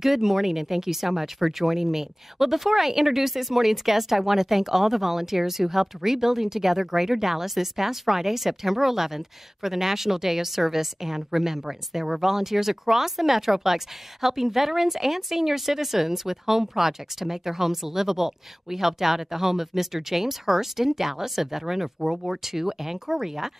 Good morning, and thank you so much for joining me. Well, before I introduce this morning's guest, I want to thank all the volunteers who helped rebuilding together Greater Dallas this past Friday, September 11th, for the National Day of Service and Remembrance. There were volunteers across the Metroplex helping veterans and senior citizens with home projects to make their homes livable. We helped out at the home of Mr. James Hurst in Dallas, a veteran of World War II and Korea,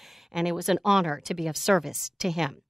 and it was an honor to be of service to him.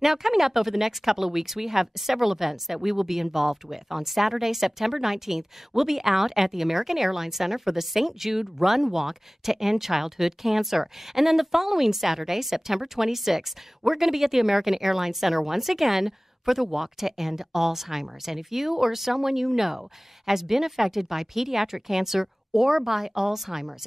Now, coming up over the next couple of weeks, we have several events that we will be involved with. On Saturday, September 19th, we'll be out at the American Airlines Center for the St. Jude Run Walk to End Childhood Cancer. And then the following Saturday, September 26th, we're going to be at the American Airlines Center once again for the Walk to End Alzheimer's. And if you or someone you know has been affected by pediatric cancer or by Alzheimer's,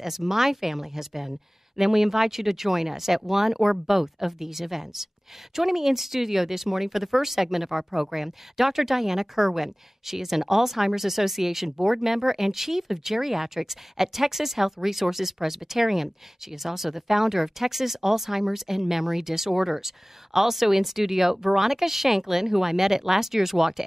as my family has been, then we invite you to join us at one or both of these events. Joining me in studio this morning for the first segment of our program, Dr. Diana Kerwin. She is an Alzheimer's Association board member and chief of geriatrics at Texas Health Resources Presbyterian. She is also the founder of Texas Alzheimer's and Memory Disorders. Also in studio, Veronica Shanklin, who I met at last year's Walk to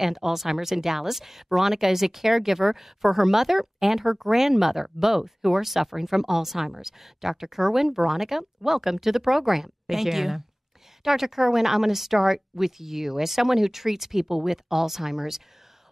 End Alzheimer's in Dallas. Veronica is a caregiver for her mother and her grandmother, both who are suffering from Alzheimer's. Dr. Kerwin, Veronica, welcome to the program. Thank, Thank you. you. Dr. Kerwin, I'm going to start with you. As someone who treats people with Alzheimer's,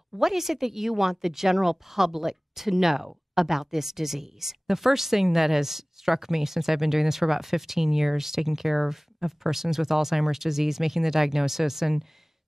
what is it that you want the general public to know about this disease? The first thing that has struck me since I've been doing this for about 15 years, taking care of, of persons with Alzheimer's disease, making the diagnosis and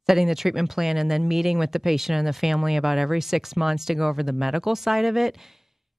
setting the treatment plan, and then meeting with the patient and the family about every six months to go over the medical side of it,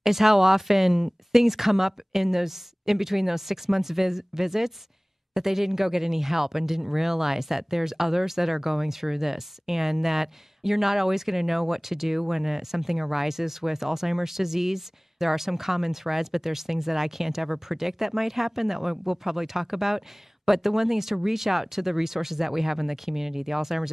is how often things come up in those in between those six months vis- visits that they didn't go get any help and didn't realize that there's others that are going through this and that you're not always going to know what to do when uh, something arises with Alzheimer's disease. There are some common threads, but there's things that I can't ever predict that might happen that we'll, we'll probably talk about. But the one thing is to reach out to the resources that we have in the community. The Alzheimer's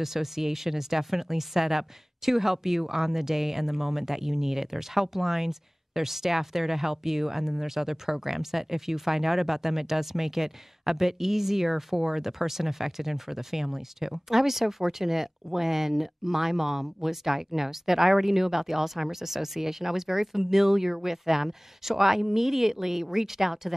Association is definitely set up to help you on the day and the moment that you need it. There's helplines, there's staff there to help you, and then there's other programs that if you find out about them, it does make it a bit easier for the person affected and for the families too. I was so fortunate when my mom was diagnosed that I already knew about the Alzheimer's Association. I was very familiar with them. So I immediately reached out to the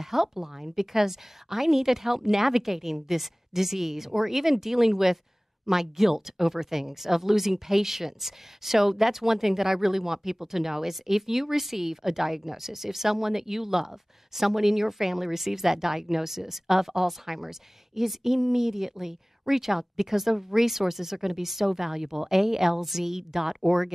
helpline because I needed help navigating this disease or even dealing with my guilt over things of losing patience so that's one thing that i really want people to know is if you receive a diagnosis if someone that you love someone in your family receives that diagnosis of alzheimer's is immediately reach out because the resources are going to be so valuable alz.org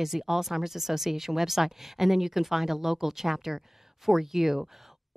is the alzheimer's association website and then you can find a local chapter for you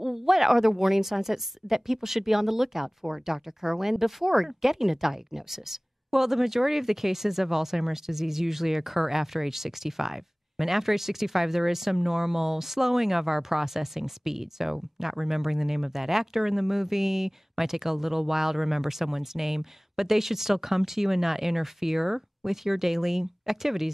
what are the warning signs that, that people should be on the lookout for, Dr. Kerwin, before getting a diagnosis? Well, the majority of the cases of Alzheimer's disease usually occur after age 65. And after age 65, there is some normal slowing of our processing speed. So, not remembering the name of that actor in the movie might take a little while to remember someone's name, but they should still come to you and not interfere with your daily activities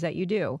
that you do.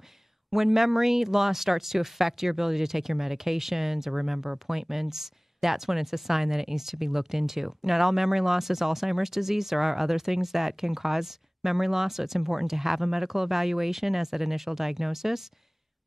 When memory loss starts to affect your ability to take your medications or remember appointments, that's when it's a sign that it needs to be looked into. Not all memory loss is Alzheimer's disease. There are other things that can cause memory loss. So it's important to have a medical evaluation as that initial diagnosis.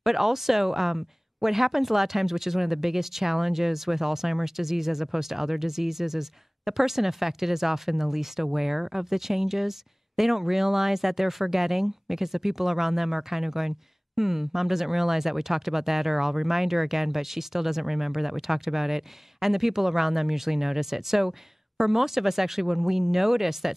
But also, um, what happens a lot of times, which is one of the biggest challenges with Alzheimer's disease as opposed to other diseases, is the person affected is often the least aware of the changes. They don't realize that they're forgetting because the people around them are kind of going, hmm, mom doesn't realize that we talked about that, or I'll remind her again, but she still doesn't remember that we talked about it. And the people around them usually notice it. So for most of us, actually, when we notice that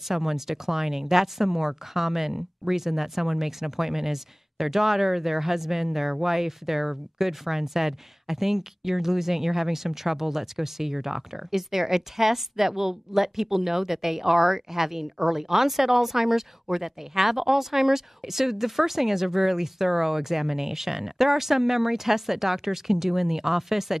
someone's declining, that's the more common reason that someone makes an appointment is their daughter, their husband, their wife, their good friend said, I think you're losing, you're having some trouble. Let's go see your doctor. Is there a test that will let people know that they are having early onset Alzheimer's or that they have Alzheimer's? So, the first thing is a really thorough examination. There are some memory tests that doctors can do in the office that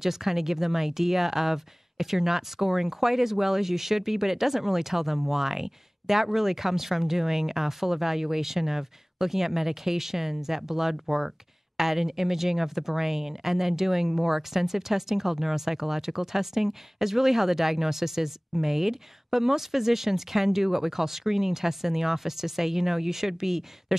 just kind of give them idea of if you're not scoring quite as well as you should be, but it doesn't really tell them why. That really comes from doing a full evaluation of looking at medications, at blood work, at an imaging of the brain and then doing more extensive testing called neuropsychological testing is really how the diagnosis is made. But most physicians can do what we call screening tests in the office to say, you know, you should be, there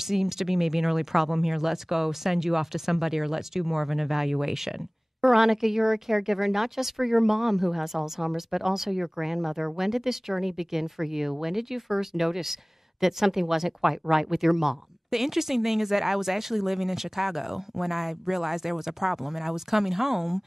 seems to be maybe an early problem here. Let's go send you off to somebody or let's do more of an evaluation. Veronica, you're a caregiver not just for your mom who has Alzheimer's, but also your grandmother. When did this journey begin for you? When did you first notice that something wasn't quite right with your mom? The interesting thing is that I was actually living in Chicago when I realized there was a problem, and I was coming home,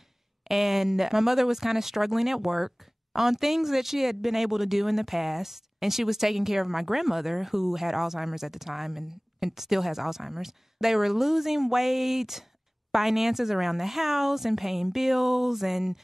and my mother was kind of struggling at work on things that she had been able to do in the past. And she was taking care of my grandmother, who had Alzheimer's at the time and, and still has Alzheimer's. They were losing weight, finances around the house, and paying bills, and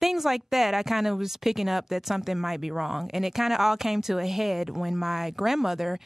things like that. I kind of was picking up that something might be wrong. And it kind of all came to a head when my grandmother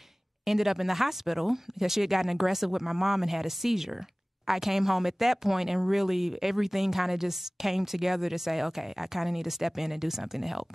ended up in the hospital because she had gotten aggressive with my mom and had a seizure. I came home at that point and really everything kind of just came together to say, okay, I kind of need to step in and do something to help.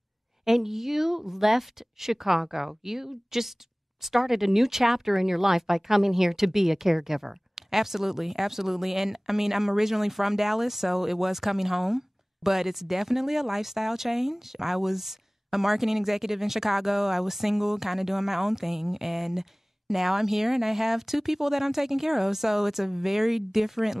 And you left Chicago. You just started a new chapter in your life by coming here to be a caregiver. Absolutely, absolutely. And I mean, I'm originally from Dallas, so it was coming home, but it's definitely a lifestyle change. I was a marketing executive in Chicago. I was single, kind of doing my own thing. And now I'm here and I have two people that I'm taking care of. So it's a very different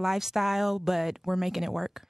lifestyle, but we're making it work.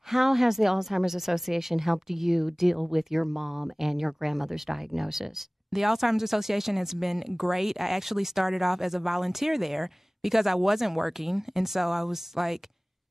How has the Alzheimer's Association helped you deal with your mom and your grandmother's diagnosis? The Alzheimer's Association has been great. I actually started off as a volunteer there because I wasn't working. And so I was like,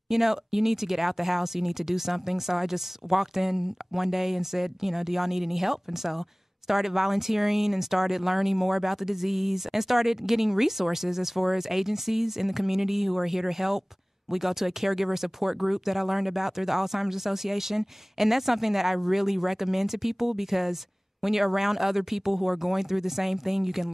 you know, you need to get out the house, you need to do something. So I just walked in one day and said, you know, do y'all need any help? And so started volunteering and started learning more about the disease and started getting resources as far as agencies in the community who are here to help. We go to a caregiver support group that I learned about through the Alzheimer's Association. And that's something that I really recommend to people because when you're around other people who are going through the same thing, you can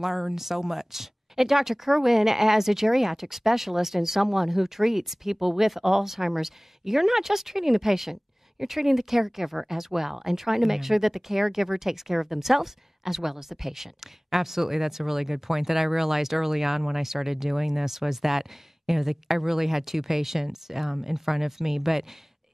learn so much. And Dr. Kerwin, as a geriatric specialist and someone who treats people with Alzheimer's, you're not just treating the patient, you're treating the caregiver as well and trying to make yeah. sure that the caregiver takes care of themselves as well as the patient. Absolutely. That's a really good point that I realized early on when I started doing this was that, you know, the, I really had two patients um, in front of me, but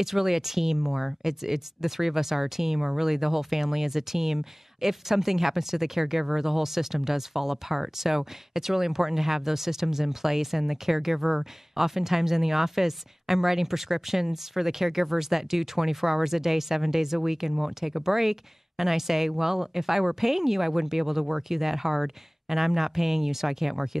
it's really a team more. It's it's the three of us are a team, or really the whole family is a team. If something happens to the caregiver, the whole system does fall apart. So it's really important to have those systems in place. And the caregiver, oftentimes in the office, I'm writing prescriptions for the caregivers that do 24 hours a day, seven days a week, and won't take a break. And I say, well, if I were paying you, I wouldn't be able to work you that hard. And I'm not paying you, so I can't work you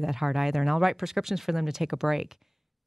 that hard either. And I'll write prescriptions for them to take a break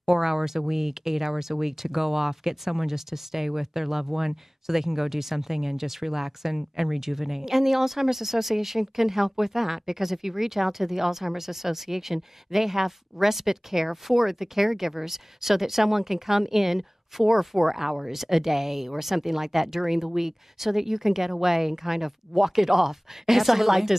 four hours a week, eight hours a week to go off, get someone just to stay with their loved one so they can go do something and just relax and, and rejuvenate. And the Alzheimer's Association can help with that because if you reach out to the Alzheimer's Association, they have respite care for the caregivers so that someone can come in four or four hours a day or something like that during the week so that you can get away and kind of walk it off, as Absolutely. I like to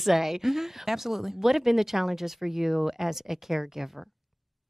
say. Mm-hmm. Absolutely. What have been the challenges for you as a caregiver?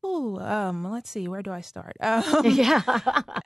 Oh, um, let's see, where do I start? Um, yeah.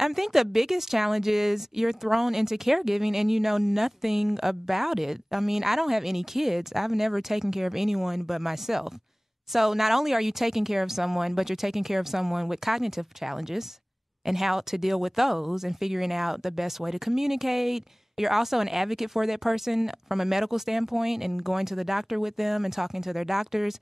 I think the biggest challenge is you're thrown into caregiving and you know nothing about it. I mean, I don't have any kids. I've never taken care of anyone but myself. So not only are you taking care of someone, but you're taking care of someone with cognitive challenges and how to deal with those and figuring out the best way to communicate. You're also an advocate for that person from a medical standpoint and going to the doctor with them and talking to their doctors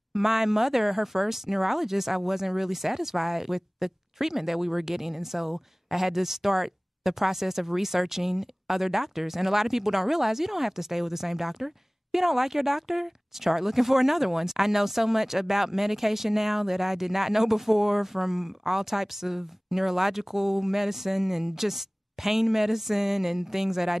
my mother, her first neurologist, I wasn't really satisfied with the treatment that we were getting. And so I had to start the process of researching other doctors. And a lot of people don't realize you don't have to stay with the same doctor. If you don't like your doctor, start looking for another one. I know so much about medication now that I did not know before from all types of neurological medicine and just pain medicine and things that I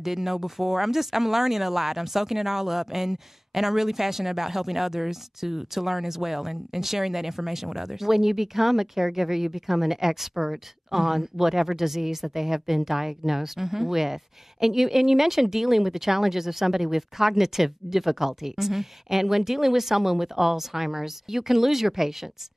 didn't know before. I'm just I'm learning a lot. I'm soaking it all up and and I'm really passionate about helping others to to learn as well and, and sharing that information with others. When you become a caregiver, you become an expert on mm-hmm. whatever disease that they have been diagnosed mm-hmm. with. And you and you mentioned dealing with the challenges of somebody with cognitive difficulties. Mm-hmm. And when dealing with someone with Alzheimer's, you can lose your patience.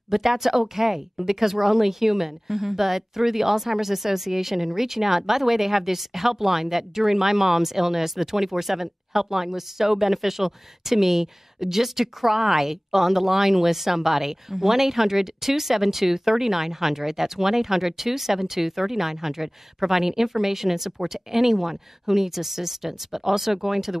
But that's okay because we're only human. But through the Alzheimer's Association and reaching out, by the way, they have this helpline that during my mom's illness, the 24 7 helpline was so beneficial to me just to cry on the line with somebody. 1 800 272 3900. That's 1 800 272 3900, providing information and support to anyone who needs assistance, but also going to the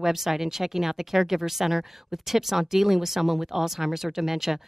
website and checking out the Caregiver Center with tips on dealing with someone with Alzheimer's or dementia.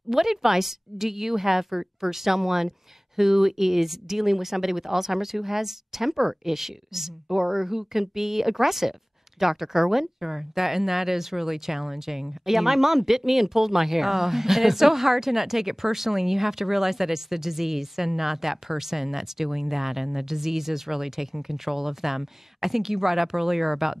What advice do you have for, for someone? Who is dealing with somebody with Alzheimer's who has temper issues mm-hmm. or who can be aggressive? Dr. Kerwin? Sure. That and that is really challenging. Yeah, You- my mom bit me and pulled my hair. Oh, and it's so hard to not take it personally. And you have to realize that it's the disease and not that person that's doing that. And the disease is really taking control of them. I think you brought up earlier about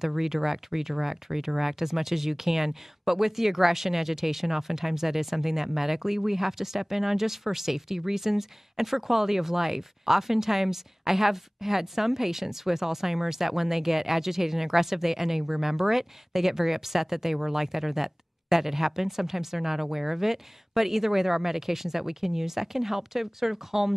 the redirect, redirect, redirect as much as you can. But with the aggression, agitation, oftentimes that is something that medically we have to step in on just for safety reasons and for quality of life. Oftentimes, I have had some patients with Alzheimer's that when they get agitated and aggressive, they they remember it, they get very upset that they were like that or that that it happened. Sometimes they're not aware of it. But either way, there are medications that we can use that can help to sort of calm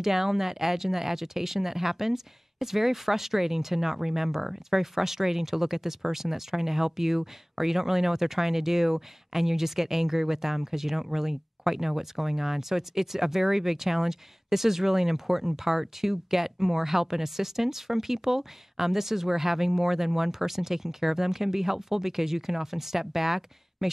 down that edge and that agitation that happens. It's very frustrating to not remember. It's very frustrating to look at this person that's trying to help you, or you don't really know what they're trying to do, and you just get angry with them because you don't really quite know what's going on. So it's it's a very big challenge. This is really an important part to get more help and assistance from people. Um, this is where having more than one person taking care of them can be helpful because you can often step back, make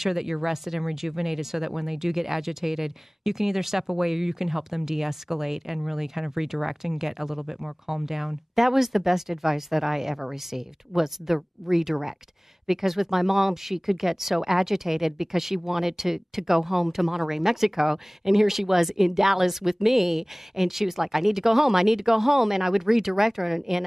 sure that you're rested and rejuvenated, so that when they do get agitated, you can either step away or you can help them de-escalate and really kind of redirect and get a little bit more calmed down. that was the best advice that I ever received was the redirect. Because with my mom, she could get so agitated because she wanted to to go home to Monterrey, Mexico, and here she was in Dallas with me, and she was like, "I need to go home. I need to go home," and I would redirect her, and, and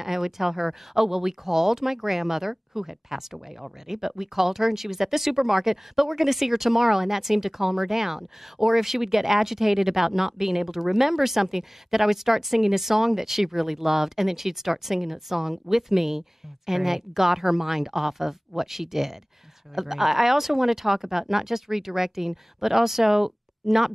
I would tell her, "Oh, well, we called my grandmother who had passed away already, but we called her, and she was at the supermarket, but we're going to see her tomorrow," and that seemed to calm her down. Or if she would get agitated about not being able to remember something, that I would start singing a song that she really loved, and then she'd start singing a song with me, and great. that got her mind off of what she did. That's really uh, great. I I also want to talk about not just redirecting, but also not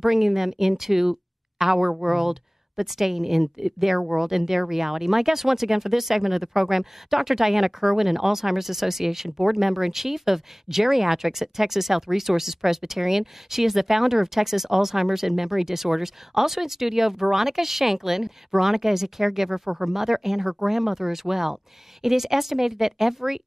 bringing them into our world, but staying in their world and their reality. My guest, once again, for this segment of the program, Dr. Diana Kerwin, an Alzheimer's Association board member and chief of geriatrics at Texas Health Resources Presbyterian. She is the founder of Texas Alzheimer's and Memory Disorders. Also in studio, Veronica Shanklin. Veronica is a caregiver for her mother and her grandmother as well. It is estimated that every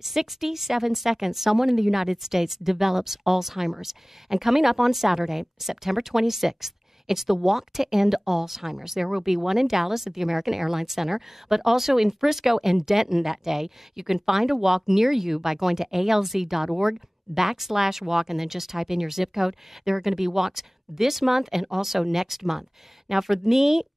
67 seconds, someone in the United States develops Alzheimer's. And coming up on Saturday, September 26th, it's the Walk to End Alzheimer's. There will be one in Dallas at the American Airlines Center, but also in Frisco and Denton that day. You can find a walk near you by going to alz.org backslash walk and then just type in your zip code. There are going to be walks this month and also next month. Now, for me,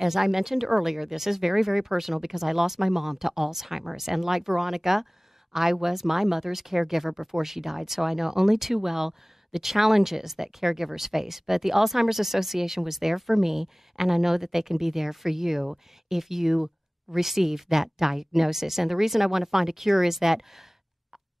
as I mentioned earlier, this is very, very personal because I lost my mom to Alzheimer's. And like Veronica, I was my mother's caregiver before she died. So I know only too well the challenges that caregivers face. But the Alzheimer's Association was there for me, and I know that they can be there for you if you receive that diagnosis. And the reason I want to find a cure is that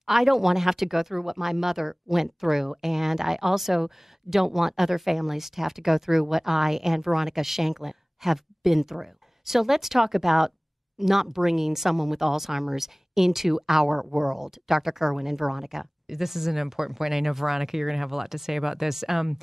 I don't want to have to go through what my mother went through. And I also don't want other families to have to go through what I and Veronica Shanklin have been through. So let's talk about not bringing someone with Alzheimer's into our world, Dr. Kerwin and Veronica. This is an important point. I know, Veronica, you're going to have a lot to say about this. Um,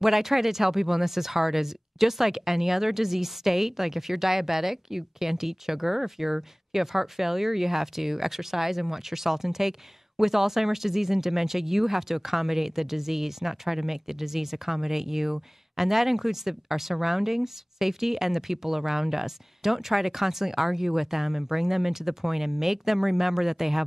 what I try to tell people, and this is hard, is just like any other disease state, like if you're diabetic, you can't eat sugar. If you're if you have heart failure, you have to exercise and watch your salt intake. With Alzheimer's disease and dementia, you have to accommodate the disease, not try to make the disease accommodate you. And that includes the, our surroundings, safety, and the people around us. Don't try to constantly argue with them and bring them into the point and make them remember that they have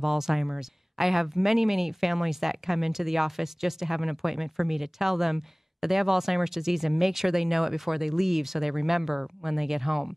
Alzheimer's. I have many, many families that come into the office just to have an appointment for me to tell them that they have Alzheimer's disease and make sure they know it before they leave so they remember when they get home.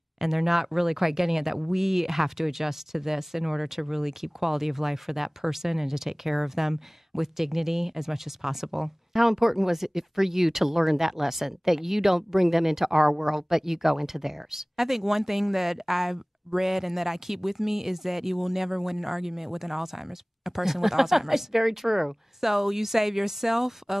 and they're not really quite getting it that we have to adjust to this in order to really keep quality of life for that person and to take care of them with dignity as much as possible. How important was it for you to learn that lesson that you don't bring them into our world, but you go into theirs? I think one thing that I've read and that I keep with me is that you will never win an argument with an Alzheimer's, a person with Alzheimer's. That's very true. So you save yourself a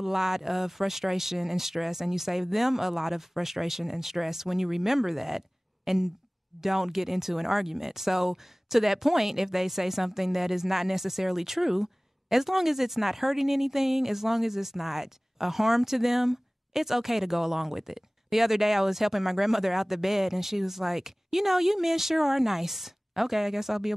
lot of frustration and stress, and you save them a lot of frustration and stress when you remember that and don't get into an argument. So to that point, if they say something that is not necessarily true, as long as it's not hurting anything, as long as it's not a harm to them, it's okay to go along with it. The other day, I was helping my grandmother out the bed, and she was like, You know, you men sure are nice. Okay, I guess I'll be a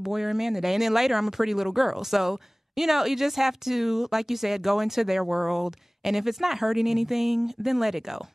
boy or a man today. And then later, I'm a pretty little girl. So, you know, you just have to, like you said, go into their world. And if it's not hurting anything, then let it go.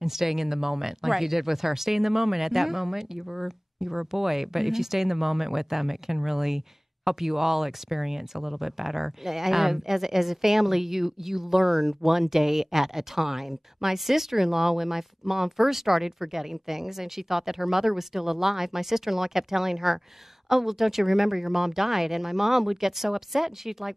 And staying in the moment, like Right. you did with her. Stay in the moment. At that Mhm. moment, you were you were a boy, but if Mhm. you stay in the moment with them, it can really help you all experience a little bit better. I know Um, as a, as a family, you you learn one day at a time. My sister in law, when my f- mom first started forgetting things, and she thought that her mother was still alive, my sister in law kept telling her, "Oh well, don't you remember your mom died?" And my mom would get so upset, and she'd like,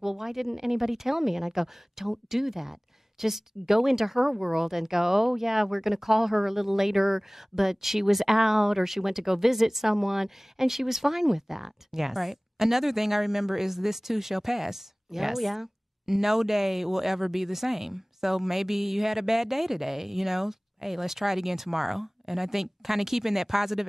"Well, why didn't anybody tell me?" And I'd go, "Don't do that." Just go into her world and go, oh, yeah, we're going to call her a little later, but she was out or she went to go visit someone, and she was fine with that. Yes. Right. Another thing I remember is this too shall pass. Oh, yes. Oh, yeah. No day will ever be the same. So maybe you had a bad day today, you know, hey, let's try it again tomorrow. And I think kind of keeping that positive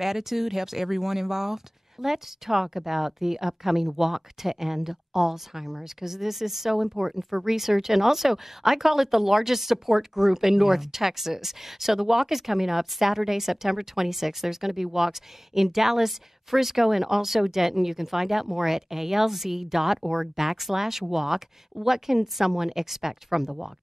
attitude helps everyone involved. Let's talk about the upcoming Walk to End Alzheimer's because this is so important for research. And also, I call it the largest support group in North Texas. So, the walk is coming up Saturday, September 26th. There's going to be walks in Dallas, Frisco, and also Denton. You can find out more at alz.org backslash walk. What can someone expect from the walk,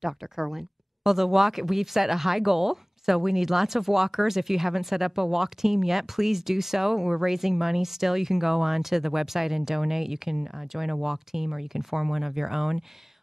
Dr. Kerwin? Well, the walk, we've set a high goal. So we need lots of walkers. If you haven't set up a walk team yet, please do so. We're raising money still. You can go on to the website and donate. You can uh, join a walk team or you can form one of your own.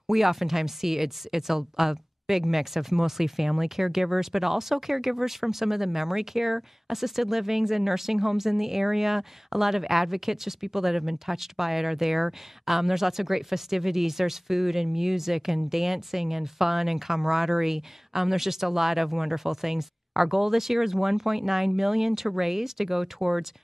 We oftentimes see it's it's a, a big mix of mostly family caregivers, but also caregivers from some of the memory care assisted livings and nursing homes in the area. A lot of advocates, just people that have been touched by it, are there. Um, there's lots of great festivities. There's food and music and dancing and fun and camaraderie. Um, there's just a lot of wonderful things. Our goal this year is 1.9 million to raise to go towards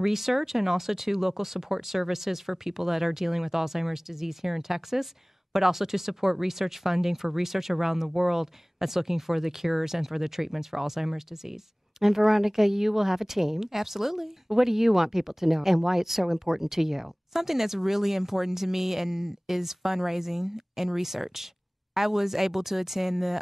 research and also to local support services for people that are dealing with Alzheimer's disease here in Texas but also to support research funding for research around the world that's looking for the cures and for the treatments for Alzheimer's disease. And Veronica, you will have a team. Absolutely. What do you want people to know and why it's so important to you? Something that's really important to me and is fundraising and research. I was able to attend the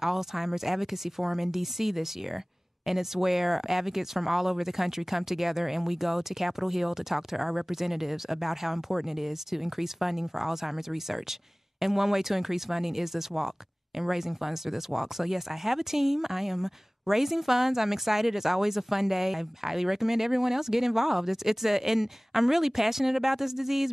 Alzheimer's Advocacy Forum in DC this year. And it's where advocates from all over the country come together and we go to Capitol Hill to talk to our representatives about how important it is to increase funding for Alzheimer's research. And one way to increase funding is this walk and raising funds through this walk. So, yes, I have a team. I am raising funds. I'm excited. It's always a fun day. I highly recommend everyone else get involved. It's it's a and I'm really passionate about this disease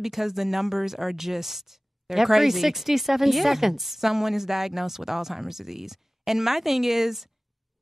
because the numbers are just they're crazy. Every crazy. 67 Yeah. seconds. Someone is diagnosed with Alzheimer's disease. And my thing is,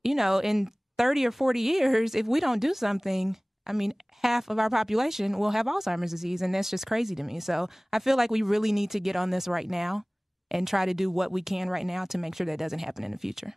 you know, in 30 or 40 years, if we don't do something, I mean, half of our population will have Alzheimer's disease, and that's just crazy to me. So I feel like we really need to get on this right now and try to do what we can right now to make sure that doesn't happen in the future.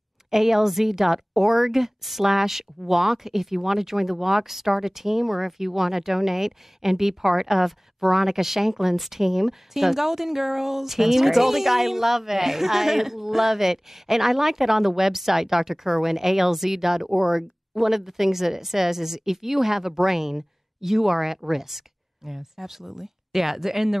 alz.org slash walk. If you want to join the walk, start a team, or if you want to donate and be part of Veronica Shanklin's team. Team Golden Girls. Team. Golden I love it. I love it. And I like that on the website, Dr. Kerwin, alz.org. One of the things that it says is if you have a brain, you are at risk. Yes. Absolutely. Yeah, the, and the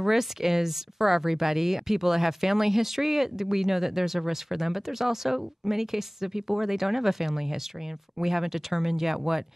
risk is for everybody. People that have family history, we know that there's a risk for them, but there's also many cases of people where they don't have a family history, and we haven't determined yet what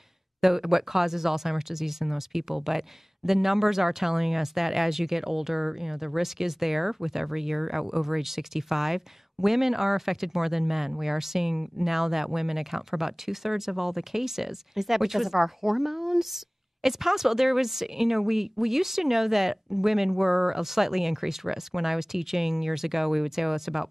the what causes Alzheimer's disease in those people. But the numbers are telling us that as you get older, you know, the risk is there with every year uh, over age 65. Women are affected more than men. We are seeing now that women account for about two thirds of all the cases. Is that Which because was- of our hormones? It's possible. There was, you know, we we used to know that women were a slightly increased risk. When I was teaching years ago, we would say, oh, it's about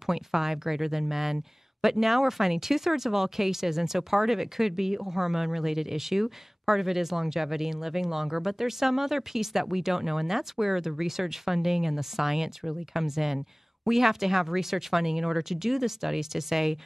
0.5 greater than men. But now we're finding two thirds of all cases. And so part of it could be a hormone related issue. Part of it is longevity and living longer, but there's some other piece that we don't know. And that's where the research funding and the science really comes in. We have to have research funding in order to do the studies to say,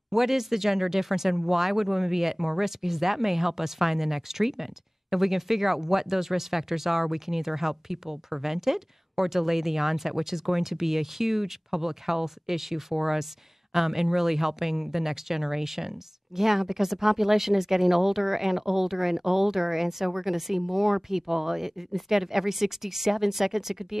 what is the gender difference and why would women be at more risk? Because that may help us find the next treatment. If we can figure out what those risk factors are, we can either help people prevent it or delay the onset, which is going to be a huge public health issue for us um, and really helping the next generations. Yeah, because the population is getting older and older and older. And so we're going to see more people. Instead of every 67 seconds, it could be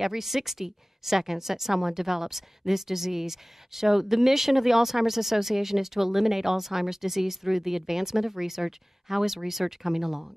every 60 seconds that someone develops this disease. So the mission of the Alzheimer's Association is to eliminate Alzheimer's disease through the advancement of research. How is research coming along?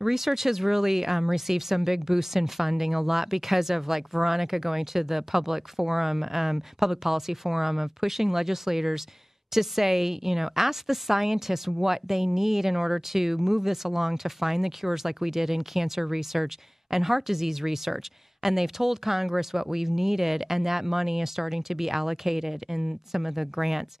Research has really um, received some big boosts in funding, a lot because of like Veronica going to the public forum, um, public policy forum of pushing legislators to say, you know, ask the scientists what they need in order to move this along to find the cures like we did in cancer research and heart disease research. And they've told Congress what we've needed, and that money is starting to be allocated in some of the grants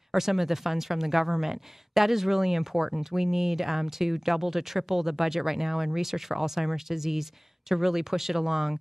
or some of the funds from the government. That is really important. We need um, to double to triple the budget right now in research for Alzheimer's disease to really push it along.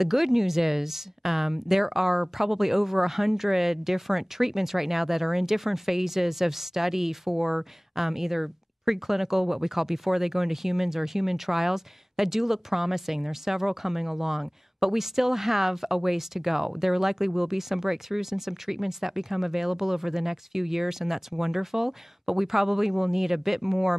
The good news is um, there are probably over 100 different treatments right now that are in different phases of study for um, either preclinical, what we call before they go into humans or human trials, that do look promising. There's several coming along, but we still have a ways to go. There likely will be some breakthroughs and some treatments that become available over the next few years, and that's wonderful. But we probably will need a bit more,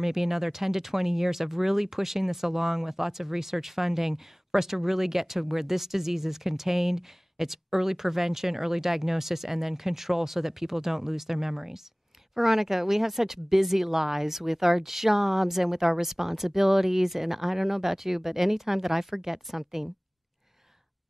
maybe another 10 to 20 years of really pushing this along with lots of research funding for us to really get to where this disease is contained. It's early prevention, early diagnosis, and then control so that people don't lose their memories. Veronica, we have such busy lives with our jobs and with our responsibilities. And I don't know about you, but anytime that I forget something,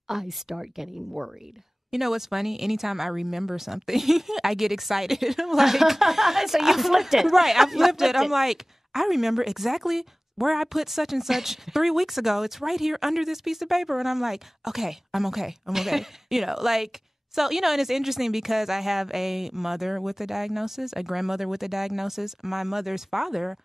I start getting worried. You know what's funny? Anytime I remember something, I get excited. I'm like, so you flipped it, right? I flipped, flipped it. I'm like, I remember exactly where I put such and such three weeks ago. It's right here under this piece of paper. And I'm like, okay, I'm okay. I'm okay. you know, like, so, you know, and it's interesting because I have a mother with a diagnosis, a grandmother with a diagnosis. My mother's father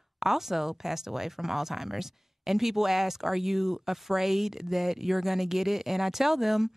also passed away from Alzheimer's. And people ask, Are you afraid that you're going to get it? And I tell them,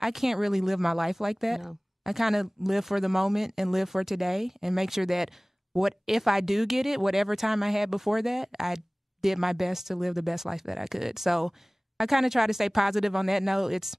I can't really live my life like that. No. I kind of live for the moment and live for today and make sure that what if I do get it, whatever time I had before that, I did my best to live the best life that I could. So I kind of try to stay positive on that note. It's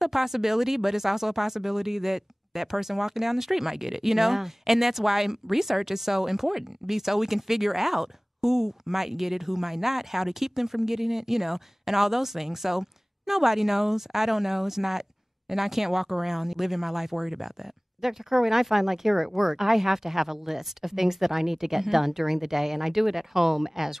a possibility, but it's also a possibility that that person walking down the street might get it, you know? Yeah. And that's why research is so important, so we can figure out who might get it, who might not, how to keep them from getting it, you know, and all those things. So nobody knows. I don't know. It's not, and I can't walk around living my life worried about that. Dr. Kerwin, I find like here at work, I have to have a list of things that I need to get mm-hmm. done during the day, and I do it at home as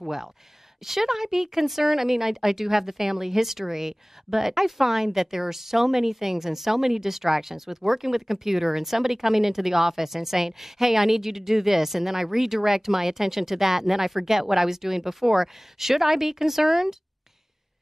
well should I be concerned? I mean, I, I do have the family history, but I find that there are so many things and so many distractions with working with a computer and somebody coming into the office and saying, Hey, I need you to do this. And then I redirect my attention to that. And then I forget what I was doing before. Should I be concerned?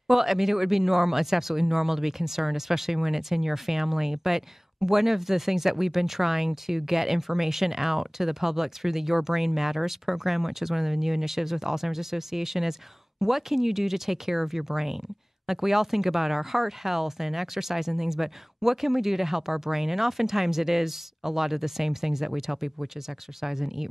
Well, I mean, it would be normal. It's absolutely normal to be concerned, especially when it's in your family. But one of the things that we've been trying to get information out to the public through the Your Brain Matters program, which is one of the new initiatives with Alzheimer's Association, is what can you do to take care of your brain? Like we all think about our heart health and exercise and things, but what can we do to help our brain? And oftentimes it is a lot of the same things that we tell people, which is exercise and eat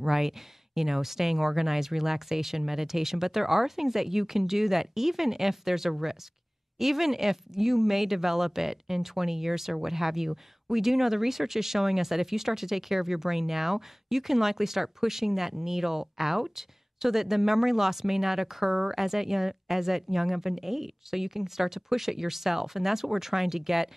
right, you know, staying organized, relaxation, meditation. But there are things that you can do that even if there's a risk, even if you may develop it in 20 years or what have you, we do know the research is showing us that if you start to take care of your brain now, you can likely start pushing that needle out so that the memory loss may not occur as at young, as at young of an age. So you can start to push it yourself, and that's what we're trying to get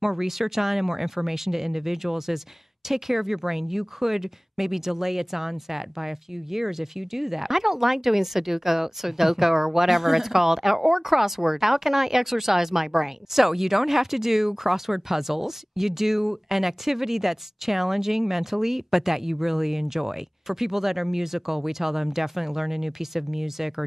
more research on and more information to individuals is take care of your brain. You could maybe delay its onset by a few years if you do that. I don't like doing Sudoku, Sudoku or whatever it's called, or crossword. How can I exercise my brain? So you don't have to do crossword puzzles. You do an activity that's challenging mentally, but that you really enjoy. For people that are musical, we tell them definitely learn a new piece of music or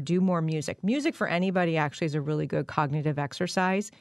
do more music. Music for anybody actually is a really good cognitive exercise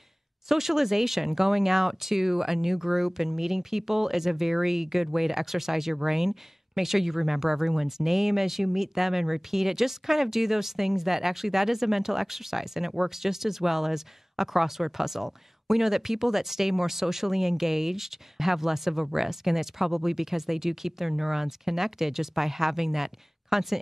socialization, going out to a new group and meeting people is a very good way to exercise your brain. Make sure you remember everyone's name as you meet them and repeat it. Just kind of do those things that actually that is a mental exercise and it works just as well as a crossword puzzle. We know that people that stay more socially engaged have less of a risk, and it's probably because they do keep their neurons connected just by having that constant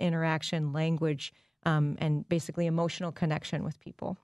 interaction, language, um, and basically emotional connection with people.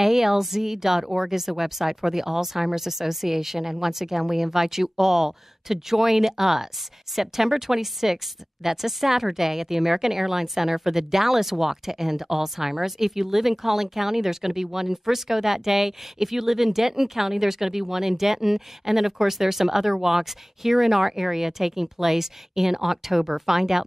ALZ.org is the website for the Alzheimer's Association. And once again, we invite you all to join us September 26th. That's a Saturday at the American Airlines Center for the Dallas Walk to End Alzheimer's. If you live in Collin County, there's going to be one in Frisco that day. If you live in Denton County, there's going to be one in Denton. And then, of course, there's some other walks here in our area taking place in October. Find out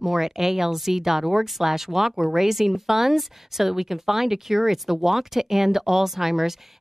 more at alz.org slash walk. We're raising funds so that we can find a cure. It's the Walk to End Alzheimer's.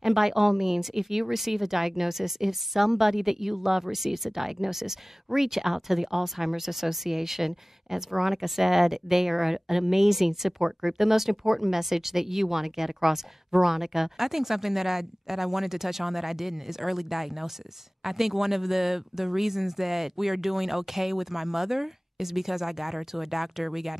And by all means, if you receive a diagnosis, if somebody that you love receives a diagnosis, reach out to the Alzheimer's Association. As Veronica said, they are a, an amazing support group. The most important message that you want to get across, Veronica. I think something that I that I wanted to touch on that I didn't is early diagnosis. I think one of the the reasons that we are doing okay with my mother is because I got her to a doctor. We got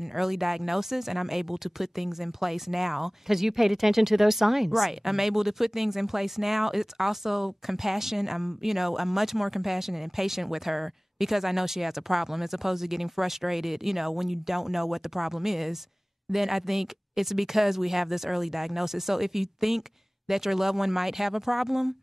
an early diagnosis, and I'm able to put things in place now. Because you paid attention to those signs. Right. I'm able to put things in place now. It's also compassion. I'm, you know, I'm much more compassionate and patient with her because I know she has a problem as opposed to getting frustrated, you know, when you don't know what the problem is. Then I think it's because we have this early diagnosis. So if you think that your loved one might have a problem,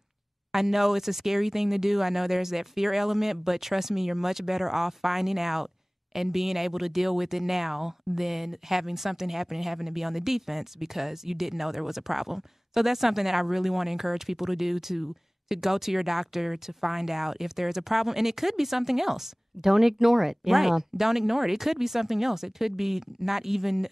I know it's a scary thing to do. I know there's that fear element, but trust me, you're much better off finding out and being able to deal with it now than having something happen and having to be on the defense because you didn't know there was a problem. So that's something that I really want to encourage people to do to to go to your doctor to find out if there is a problem and it could be something else. Don't ignore it. Yeah. Right. Don't ignore it. It could be something else. It could be not even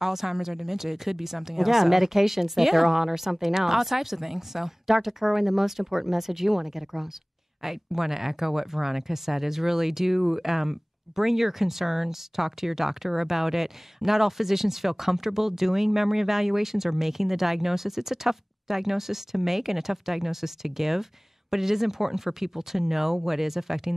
Alzheimer's or dementia. It could be something else. Yeah, so. medications that yeah. they're on or something else. All types of things. So Dr. Kerwin, the most important message you want to get across. I want to echo what Veronica said is really do um, bring your concerns, talk to your doctor about it. Not all physicians feel comfortable doing memory evaluations or making the diagnosis. It's a tough diagnosis to make and a tough diagnosis to give, but it is important for people to know what is affecting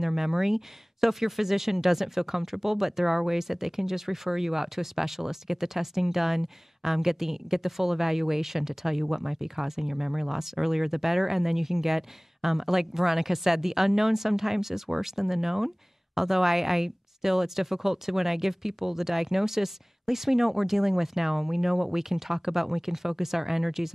their memory. So if your physician doesn't feel comfortable, but there are ways that they can just refer you out to a specialist to get the testing done, um, get the get the full evaluation to tell you what might be causing your memory loss. Earlier the better, and then you can get, um, like Veronica said, the unknown sometimes is worse than the known although I, I still it's difficult to when I give people the diagnosis, at least we know what we're dealing with now and we know what we can talk about and we can focus our energies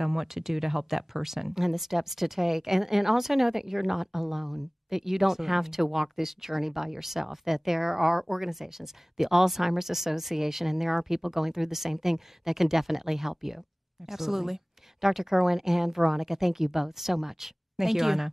on what to do to help that person. And the steps to take. And and also know that you're not alone. That you don't Absolutely. have to walk this journey by yourself. That there are organizations, the Alzheimer's Association, and there are people going through the same thing that can definitely help you. Absolutely. Absolutely. Dr. Kerwin and Veronica, thank you both so much. Thank, thank you, you, Anna.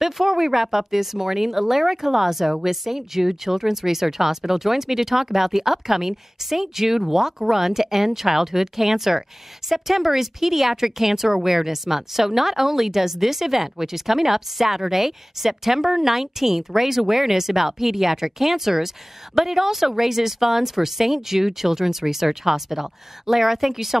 Before we wrap up this morning, Lara Colazzo with St. Jude Children's Research Hospital joins me to talk about the upcoming St. Jude Walk Run to End Childhood Cancer. September is Pediatric Cancer Awareness Month. So not only does this event, which is coming up Saturday, September 19th, raise awareness about pediatric cancers, but it also raises funds for St. Jude Children's Research Hospital. Lara, thank you so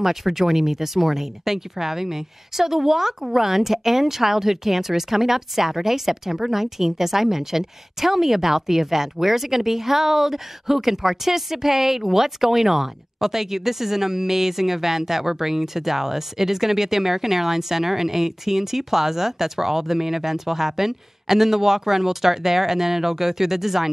much for joining me this morning. Thank you for having me. So the Walk Run to End Childhood Cancer is coming up Saturday. September 19th, as I mentioned. Tell me about the event. Where is it going to be held? Who can participate? What's going on? Well, thank you. This is an amazing event that we're bringing to Dallas. It is going to be at the American Airlines Center in AT&T Plaza. That's where all of the main events will happen. And then the walk run will start there and then it'll go through the design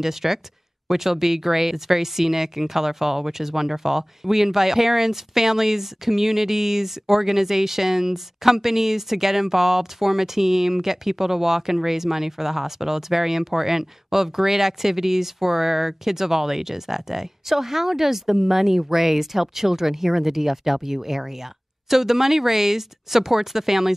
district which will be great. It's very scenic and colorful, which is wonderful. We invite parents, families, communities, organizations, companies to get involved, form a team, get people to walk and raise money for the hospital. It's very important. We'll have great activities for kids of all ages that day. So, how does the money raised help children here in the DFW area? So the money raised supports the families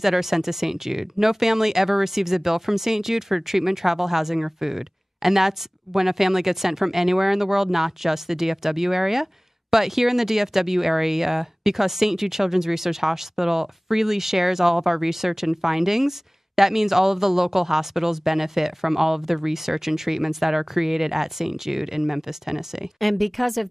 that are sent to St. Jude. No family ever receives a bill from St. Jude for treatment, travel, housing, or food. And that's when a family gets sent from anywhere in the world, not just the DFW area. But here in the DFW area, because St. Jude Children's Research Hospital freely shares all of our research and findings, that means all of the local hospitals benefit from all of the research and treatments that are created at St. Jude in Memphis, Tennessee. And because of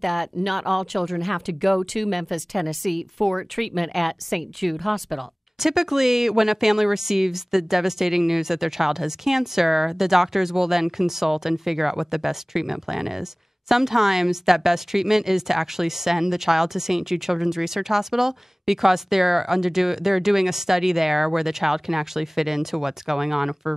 that, not all children have to go to Memphis, Tennessee for treatment at St. Jude Hospital. Typically, when a family receives the devastating news that their child has cancer, the doctors will then consult and figure out what the best treatment plan is. sometimes that best treatment is to actually send the child to St. Jude Children's Research Hospital because they're under do, they're doing a study there where the child can actually fit into what's going on for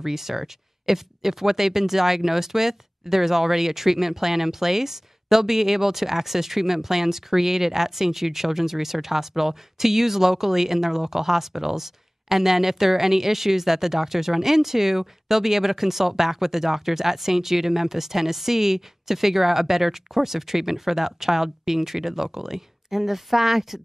research. If if what they've been diagnosed with, there's already a treatment plan in place, they'll be able to access treatment plans created at St. Jude Children's Research Hospital to use locally in their local hospitals. And then if there are any issues that the doctors run into, they'll be able to consult back with the doctors at St. Jude in Memphis, Tennessee to figure out a better course of treatment for that child being treated locally. And the fact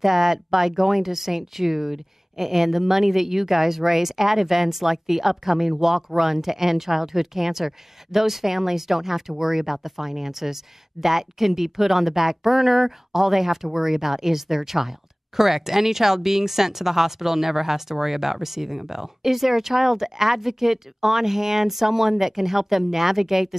that by going to St. Jude and the money that you guys raise at events like the upcoming walk run to end childhood cancer, those families don't have to worry about the finances. That can be put on the back burner. All they have to worry about is their child. Correct. Any child being sent to the hospital never has to worry about receiving a bill. Is there a child advocate on hand, someone that can help them navigate the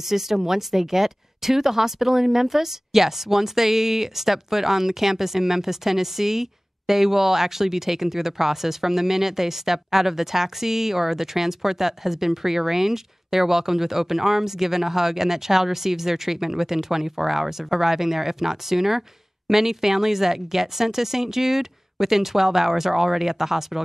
system once they get to the hospital in Memphis? Yes. Once they step foot on the campus in Memphis, Tennessee, they will actually be taken through the process from the minute they step out of the taxi or the transport that has been prearranged. They are welcomed with open arms, given a hug, and that child receives their treatment within 24 hours of arriving there, if not sooner. Many families that get sent to St. Jude within 12 hours are already at the hospital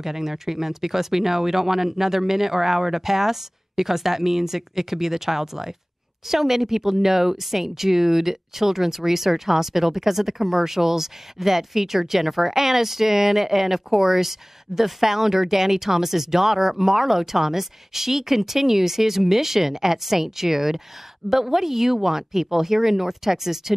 getting their treatments because we know we don't want another minute or hour to pass because that means it, it could be the child's life. So many people know St. Jude Children's Research Hospital because of the commercials that feature Jennifer Aniston and, of course, the founder, Danny Thomas's daughter, Marlo Thomas. She continues his mission at St. Jude. But what do you want people here in North Texas to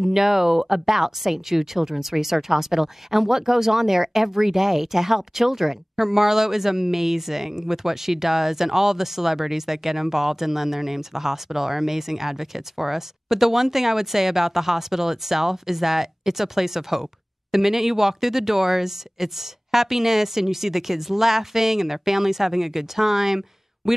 know about St. Jude Children's Research Hospital and what goes on there every day to help children? Her Marlo is amazing with what she does, and all the celebrities that get involved and lend their name to the hospital are amazing advocates for us. But the one thing I would say about the hospital itself is that it's a place of hope. The minute you walk through the doors, it's happiness, and you see the kids laughing and their families having a good time we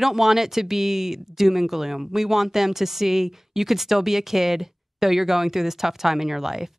don't want it to be doom and gloom. We want them to see you could still be a kid, though you're going through this tough time in your life.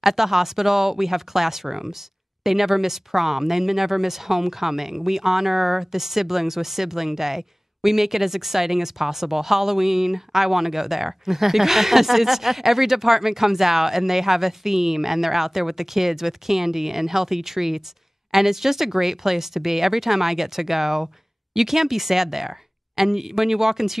At the hospital, we have classrooms. They never miss prom, they never miss homecoming. We honor the siblings with sibling day. We make it as exciting as possible. Halloween, I want to go there because it's every department comes out and they have a theme and they're out there with the kids with candy and healthy treats. And it's just a great place to be. Every time I get to go, you can't be sad there. And when you walk into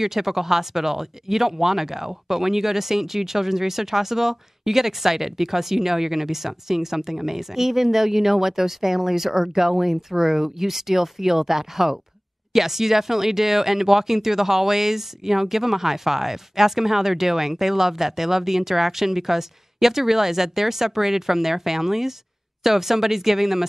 your typical hospital, you don't want to go. But when you go to St. Jude Children's Research Hospital, you get excited because you know you're going to be so- seeing something amazing. Even though you know what those families are going through, you still feel that hope. Yes, you definitely do. And walking through the hallways, you know, give them a high five. Ask them how they're doing. They love that. They love the interaction because you have to realize that they're separated from their families. So if somebody's giving them a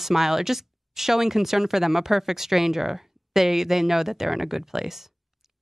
smile or just showing concern for them, a perfect stranger, they they know that they're in a good place.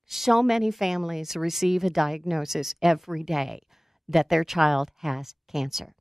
So many families receive a diagnosis every day that their child has cancer.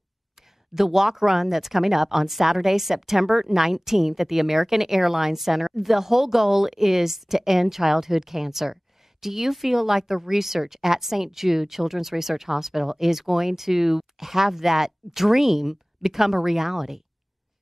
The walk run that's coming up on Saturday, September 19th at the American Airlines Center, the whole goal is to end childhood cancer. Do you feel like the research at St. Jude Children's Research Hospital is going to have that dream become a reality?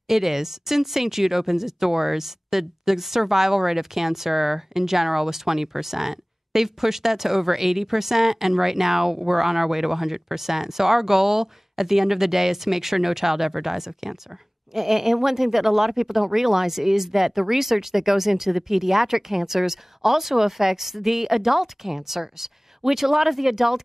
It is. Since St. Jude opens its doors, the, the survival rate of cancer in general was 20%. They've pushed that to over 80%, and right now we're on our way to 100%. So, our goal at the end of the day is to make sure no child ever dies of cancer. And one thing that a lot of people don't realize is that the research that goes into the pediatric cancers also affects the adult cancers which a lot of the adult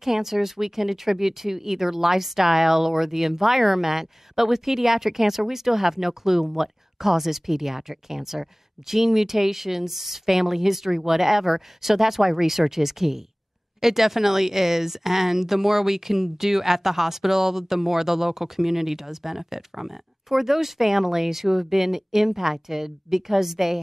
cancers we can attribute to either lifestyle or the environment. But with pediatric cancer, we still have no clue what causes pediatric cancer gene mutations, family history, whatever. So that's why research is key. It definitely is. And the more we can do at the hospital, the more the local community does benefit from it for those families who have been impacted because they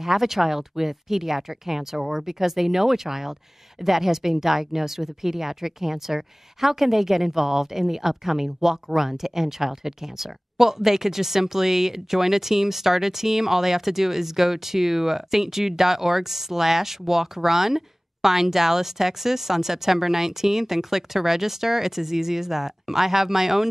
have a child with pediatric cancer or because they know a child that has been diagnosed with a pediatric cancer, how can they get involved in the upcoming walk run to end childhood cancer? Well, they could just simply join a team, start a team. All they have to do is go to stjude.org slash walk run find Dallas, Texas on September 19th and click to register. It's as easy as that. I have my own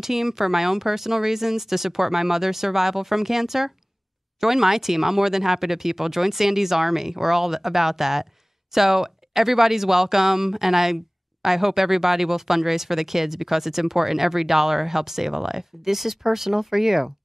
team for my own personal reasons to support my mother's survival from cancer. Join my team. I'm more than happy to people. Join Sandy's Army. We're all about that. So everybody's welcome. And I I hope everybody will fundraise for the kids because it's important. Every dollar helps save a life. This is personal for you.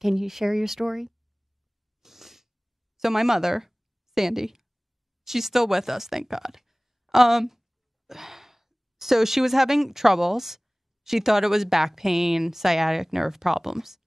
Can you share your story? So my mother, Sandy, she's still with us, thank God. Um, so she was having troubles. She thought it was back pain, sciatic nerve problems.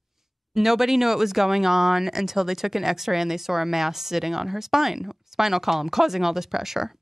Nobody knew what was going on until they took an x-ray and they saw a mass sitting on her spine, spinal column, causing all this pressure.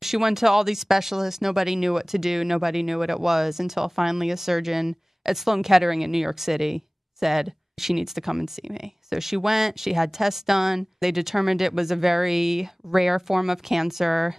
She went to all these specialists. Nobody knew what to do. Nobody knew what it was until finally a surgeon at Sloan Kettering in New York City said, she needs to come and see me. So she went, she had tests done. They determined it was a very rare form of cancer.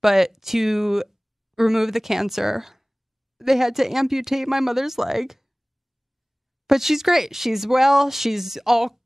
But to remove the cancer, they had to amputate my mother's leg. But she's great. She's well. She's all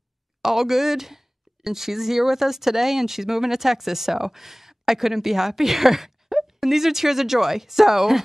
all good. And she's here with us today and she's moving to Texas. So I couldn't be happier. and these are tears of joy. So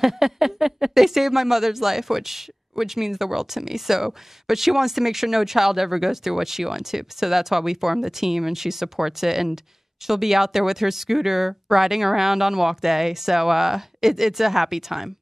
they saved my mother's life, which which means the world to me. So, but she wants to make sure no child ever goes through what she went to. So that's why we formed the team and she supports it. And she'll be out there with her scooter riding around on walk day. So uh, it, it's a happy time.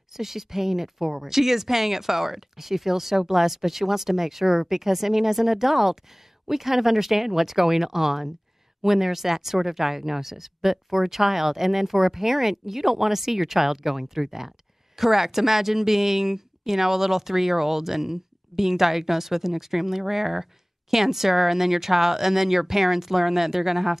So she's paying it forward. She is paying it forward. She feels so blessed, but she wants to make sure because, I mean, as an adult, we kind of understand what's going on when there's that sort of diagnosis. But for a child, and then for a parent, you don't want to see your child going through that. Correct. Imagine being, you know, a little three year old and being diagnosed with an extremely rare cancer and then your child and then your parents learn that they're going to have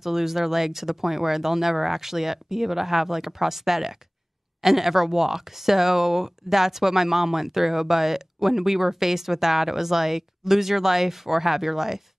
to lose their leg to the point where they'll never actually uh, be able to have like a prosthetic and ever walk. So that's what my mom went through. But when we were faced with that, it was like lose your life or have your life.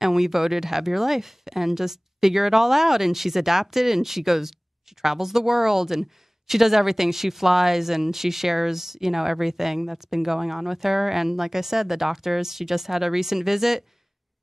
And we voted have your life and just figure it all out. And she's adapted and she goes, she travels the world and she does everything. She flies and she shares, you know, everything that's been going on with her. And like I said, the doctors, she just had a recent visit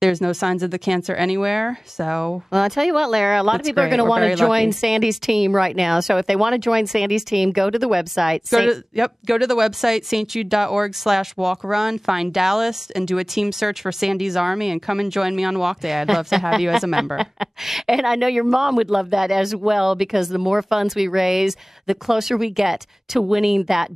there's no signs of the cancer anywhere. So, well, I'll tell you what, Lara, a lot of people great. are going to want to join lucky. Sandy's team right now. So, if they want to join Sandy's team, go to the website. Go to, yep, go to the website, stjude.org slash walk run, find Dallas, and do a team search for Sandy's Army and come and join me on Walk Day. I'd love to have you as a member. and I know your mom would love that as well because the more funds we raise, the closer we get to winning that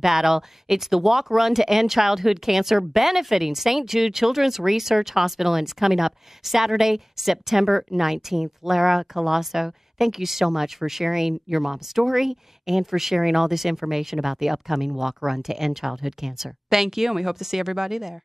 battle. It's the Walk Run to End Childhood Cancer benefiting St. Jude Children's Research Hospital, and it's coming coming up Saturday, September 19th. Lara Colasso, thank you so much for sharing your mom's story and for sharing all this information about the upcoming walk run to end childhood cancer. Thank you, and we hope to see everybody there.